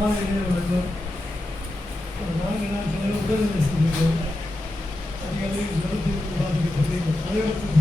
வணக்கம் நாங்கள் நான் சில உடல்நிலை செஞ்சிருக்கோம் அதிகாலை ஜலத்துக்கு பாதிக்கப்பட்டு அனைவருக்கும்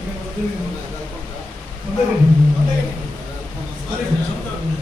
நேரத்தில் இங்கே வந்து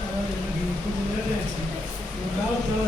அதாவது எனக்கு கொஞ்சம் லேட் ஆயிடுச்சு ஒரு காலத்தில்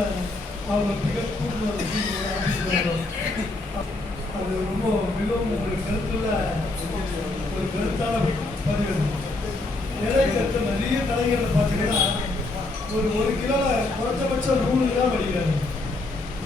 அவங்க மிக கூட்டுறவு அது ரொம்ப மிகவும் ஒரு கருத்துல ஒரு கருத்தான பதிவு இலை கருத்து நிறைய கலைகளை பார்த்தீங்கன்னா ஒரு ஒரு கிலோவில் குறைஞ்சபட்சம் நூறு கிராம் அடிக்கிறாங்க.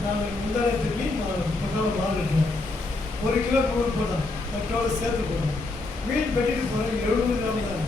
நாங்கள் முந்தானத்து மீன் வாங்கிட்டோம் ஒரு கிலோ நூறு போட்டோம் பெட்ரோலை சேர்த்து போட்டோம் மீன் பெட்டிட்டு போகிறோம் எழுபது கிராம் தான்.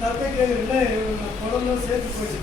நான் போய் குடம்லாம் சேர்த்து போச்சு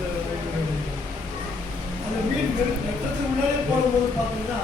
அந்த மீன் வெறு- வெட்டத்துக்கு முன்னாடியே போடும்போது பார்த்தீங்கன்னா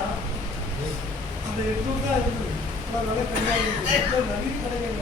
அந்த எட்நூறு தான் இருந்தது. நல்லா கம்மியாக இருந்தது நிறைய கடைகள்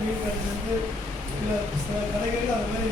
மீன் கிடைச்சி இல்லை சில கடைகள் அது மாதிரி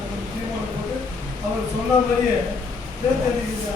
அந்த தீர்மானம் போட்டு அவர் சொன்ன மாதிரியே தேர்ந்தெடுக்கிற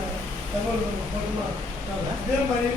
தகவல் நம்ம அதே மாதிரி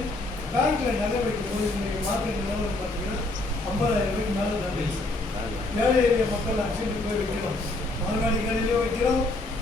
பேங்க்கில் நகை வைக்கும்போது இன்னைக்கு மார்க்கெட் நிலவரம் பார்த்தீங்கன்னா ஐம்பதாயிரம் ரூபாய்க்கு மேலே நகை ஏழை ஏரியா மக்கள் அச்சுட்டு போய் வைக்கிறோம் மார்காடி கடையிலையோ வைக்கிறோம்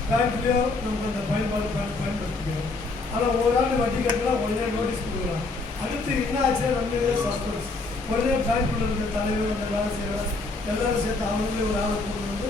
பேங்க்லேயோ நமக்கு அந்த பயன்பாடு பயன் பயன்படுத்திக்கிறோம். ஆனால் ஒரு ஆண்டு வட்டி கட்டலாம் உடனே நோட்டீஸ் கொடுக்கலாம். அடுத்து என்ன ஆச்சு நம்ம இதில் சஸ்பென்ஸ் உடனே பேங்க்கில் இருந்த தலைவர் அந்த வேலை செய்கிறோம் எல்லாரும் சேர்த்து அவங்களே ஒரு ஆளை கொண்டு வந்து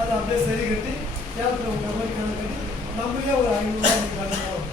அதை அப்படியே சரி கட்டி ஏழத்தில் ஒரு மாதிரி நடக்குது கட்டி நம்மளே ஒரு ஐநூறுரூவா நீங்க கட்டணும்.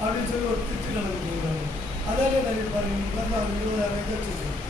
அப்படின்னு சொல்லி ஒரு திட்டு கணக்கு கொடுக்குறாங்க அதாலே நிறைய பாருங்க இன்னைக்கு வந்து அவங்க இருபதாயிரம் ரூபாய் வச்சுருக்கோம்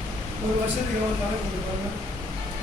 ஒரு வருஷத்துக்கு எவ்வளோ கணக்கு கொடுப்பாங்க.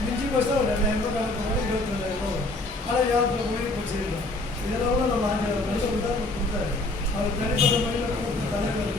மிஞ்சி வருஷம் ஒரு ரெண்டாயிரம் ரூபாய் கணக்கு போனால் இருபத்தி ரெண்டாயிரம் ரூபா வரும். ஆனால் ஏழத்தில் போய் போச்சுருக்கோம் இதெல்லாம் கூட நம்ம ஆண்டு நல்ல கொடுத்தா கொடுத்தாரு. அவர் தனிப்பட்ட முறையில் கூப்பிட்டு தலைவர்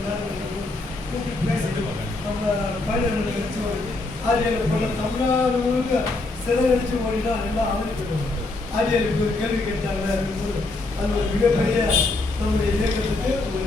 கூப்பிட்டு பேசிட்டு நம்ம பயணங்களை வச்சு ஆரியர்கள் பண்ண தமிழ்நாடு முழுக்க சிலை அடிச்சு ஓடினா எல்லாம் அமைச்சு அமைச்சிட்டோம் ஆரியருக்கு ஒரு கேள்வி கேட்டாங்க அப்படிங்கும்போது அது ஒரு மிகப்பெரிய நம்முடைய இயக்கத்துக்கு ஒரு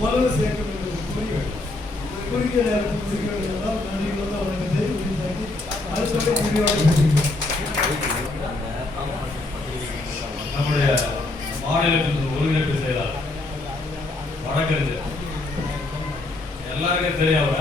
வலுவை சேர்க்க வேண்டியது புரியும் குறுகிய நேரத்தில் முடிக்க வேண்டியதெல்லாம் நன்றிகள் தான் வணக்கத்தை அடுத்த முடிவோடு நம்முடைய மாநிலத்தின் ஒருங்கிணைப்பு செயலாளர் வழக்கறிஞர். எல்லாருக்கும் தெரியாம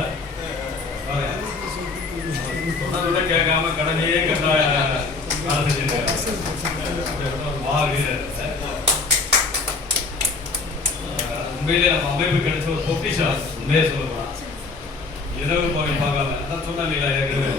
சொன்னதை கேட்காம கடமையே கட்டாய வீரர் உண்மையிலே நம்ம அமைப்பு கிடைச்ச ஒரு பொக்கிஷம். உண்மையே சொல்லலாம் இரவு பார்க்காம. அதான் ஏற்கனவே.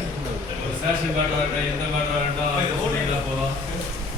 ஒரு இருக்கட்டும் எந்த மேட்டரா இருக்கட்டும் அதை போதும்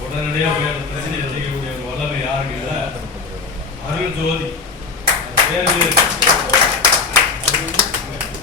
உடனடியாக போய் அந்த பிரச்சனையை செய்யக்கூடிய ஒரு வல்லமை யாருக்கு இல்லை? அருள் ஜோதி. பேரு.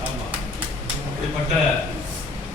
ஆமா. அப்படிப்பட்ட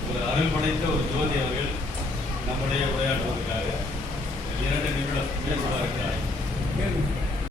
ஒரு அருள் படைத்த ஒரு ஜோதி அவர்கள் நம்முடைய உரையாற்றுவதற்காக ಎರಡು ದಿನಗಳ ಮೇಲ್ವಿಚಾರಕ